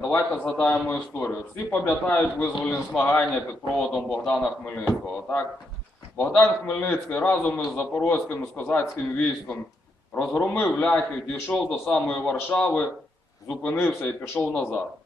Давайте згадаємо історію. Всі пам'ятають визвольні змагання під проводом Богдана Хмельницького. Так? Богдан Хмельницький разом із Запорозьким з козацьким військом розгромив ляхів, дійшов до самої Варшави, зупинився і пішов назад.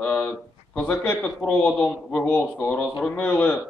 Е, Козаки під проводом Виговського розгромили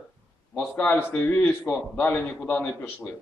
москальське військо, далі нікуди не пішли.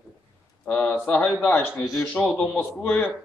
Е, Сагайдачний дійшов до Москви,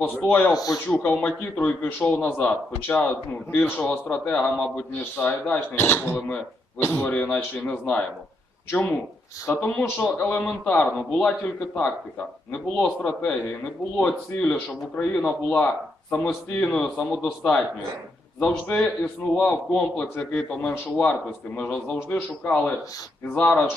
постояв, почухав макітру і пішов назад. Хоча ну, більшого стратега, мабуть, ніж Сагайдачний, коли ми в історії наче не знаємо. Чому? Та тому, що елементарно була тільки тактика, не було стратегії, не було цілі, щоб Україна була самостійною, самодостатньою. Завжди існував комплекс який-то меншовартості. Ми ж завжди шукали і зараз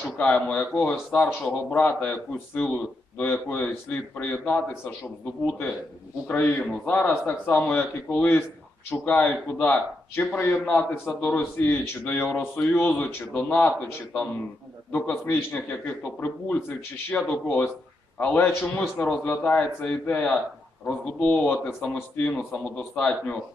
шукаємо якогось старшого брата, якусь силу, до якої слід приєднатися, щоб здобути Україну. Зараз так само, як і колись, шукають куди чи приєднатися до Росії, чи до Євросоюзу, чи до НАТО, чи там до космічних яких-то прибульців, чи ще до когось. Але чомусь не розглядається ідея розбудовувати самостійну, самодостатню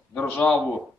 державу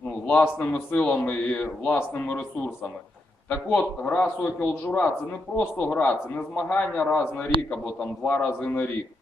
ну, власними силами і власними ресурсами. Так от, гра Сокіл Джура це не просто гра, це не змагання раз на рік або там два рази на рік.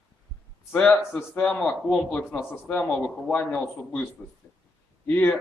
Це система, комплексна система виховання особистості. І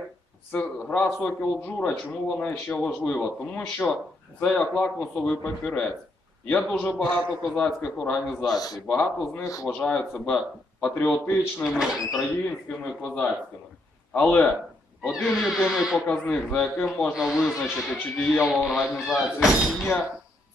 гра Сокіл Джура, чому вона ще важлива? Тому що це як лакмусовий папірець. Є дуже багато козацьких організацій, багато з них вважають себе патріотичними, українськими, козацькими. Але один єдиний показник, за яким можна визначити, чи діяла організація чи ні,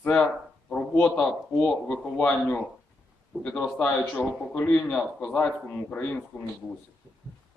це робота по вихованню підростаючого покоління в козацькому українському дусі.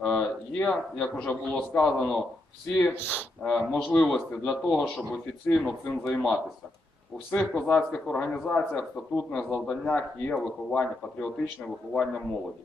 Е, Є, як вже було сказано, всі е, можливості для того, щоб офіційно цим займатися. У всіх козацьких організаціях, статутних завданнях є виховання, патріотичне виховання молоді.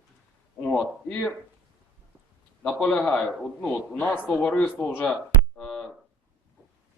От. І наполягаю, ну, от у нас товариство вже, е,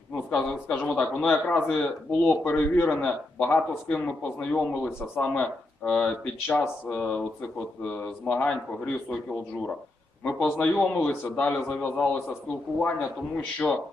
ну, скажімо, так, воно якраз і було перевірене, багато з ким ми познайомилися саме е, під час е, оцих от, е, змагань по грі Сокіл Джура. Ми познайомилися, далі зав'язалося спілкування, тому що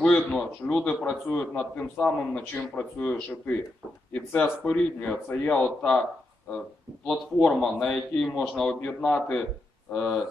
видно, що люди працюють над тим самим, над чим працюєш і ти. І це споріднює, це є от та е, платформа, на якій можна об'єднати е,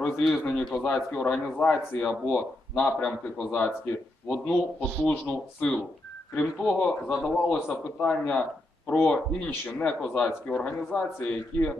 розрізнені козацькі організації або напрямки козацькі в одну потужну силу. Крім того, задавалося питання про інші некозацькі організації, які е,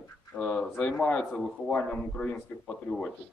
займаються вихованням українських патріотів.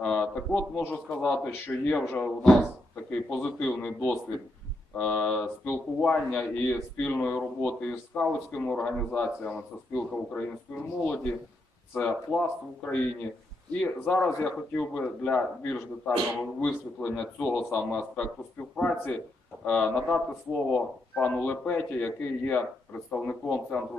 Е, так от можу сказати, що є вже у нас такий позитивний досвід е, спілкування і спільної роботи із скаутськими організаціями. Це спілка української молоді, це пласт в Україні. І зараз я хотів би для більш детального висвітлення цього саме аспекту співпраці е, надати слово пану Лепеті, який є представником центру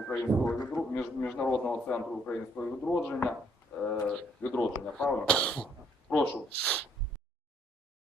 українського відру... міжнародного центру українського відродження. Відродження, правильно? Прошу.